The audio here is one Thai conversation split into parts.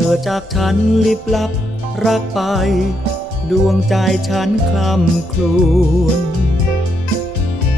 เธอจากฉันลิบลับรักไป ดวงใจฉันคล่ำครวญ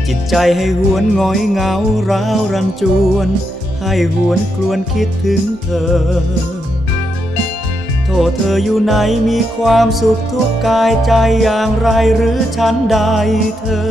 จิตใจให้หวนหงอยเหงาร้าวรันจวน ให้หวนครวนคิดถึงเธอ โทษเธออยู่ไหนมีความสุขทุกกายใจอย่างไรหรือฉันได้เธอ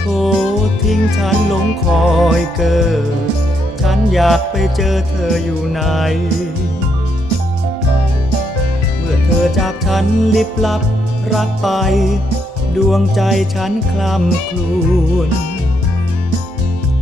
โทษทิ้งฉันหลงคอยเกิดฉันอยากไปเจอเธออยู่ไหน เธอจากฉันลิบลับรักไป ดวงใจฉันคลำครวญ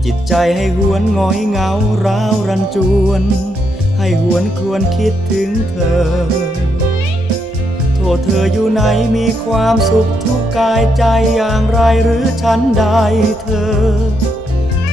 จิตใจให้หวนงอยเหงาร้าวรันจวน ให้หวนครวนคิดถึงเธอ โทษเธออยู่ไหนมีความสุขทุกกายใจอย่างไรหรือฉันได้เธอ โท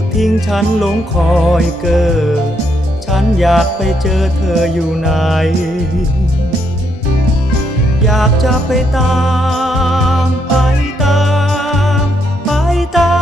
ษทิ้งฉันหลงคอยเกิด ฉันอยากไปเจอเธออยู่ไหน อยากจะไปตามไปตาม ไปตา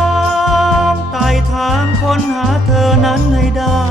มไต่ถามค้นหาเธอนั้นให้ได้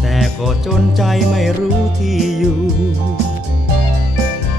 แต่ก็จนใจไม่รู้ที่อยู่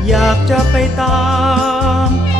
อยากจะไปตาม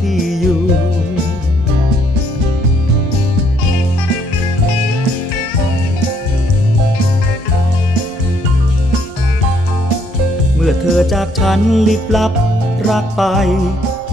ที่อยู่เมื่อเธอจากฉันลิบลับรักไป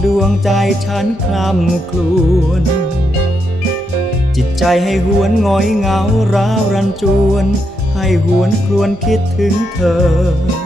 ดวงใจฉันคลำครวญจิตใจให้หวนงอยเหงาร้าวรันจวน ให้หวนครวนคิดถึงเธอ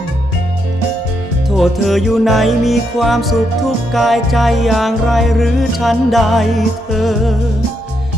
ทษเธออยู่ไหนมีความสุขทุกกายใจอย่างไรหรือฉันได้เธอ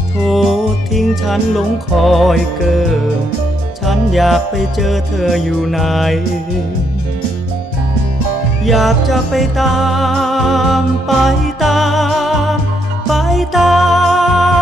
โทษทิ้งฉันหลงคอยเกิดฉันอยากไปเจอเธออยู่ไหน อยากจะไปตามไปตาม ไปตา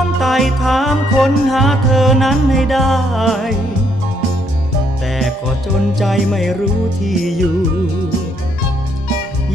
มไต่ถามคนหาเธอนั้นให้ได้ แต่ก็จนใจไม่รู้ที่อยู่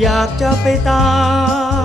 อยากจะไปตา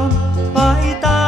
ม ไปตา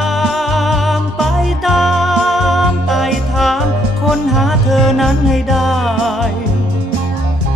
ม ไปตามไต่ถามค้นหาเธอนั้นให้ได้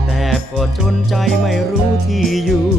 แต่ก็จนใจไม่รู้ที่อยู่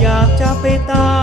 อยากจะไปตา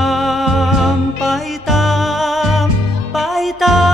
ม ไปตาม ไปตา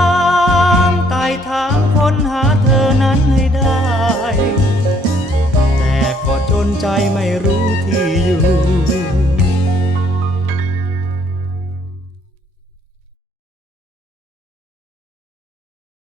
มไต่ถามค้นหาเธอนั้นให้ได้ แต่ก็จนใจไม่รู้ที่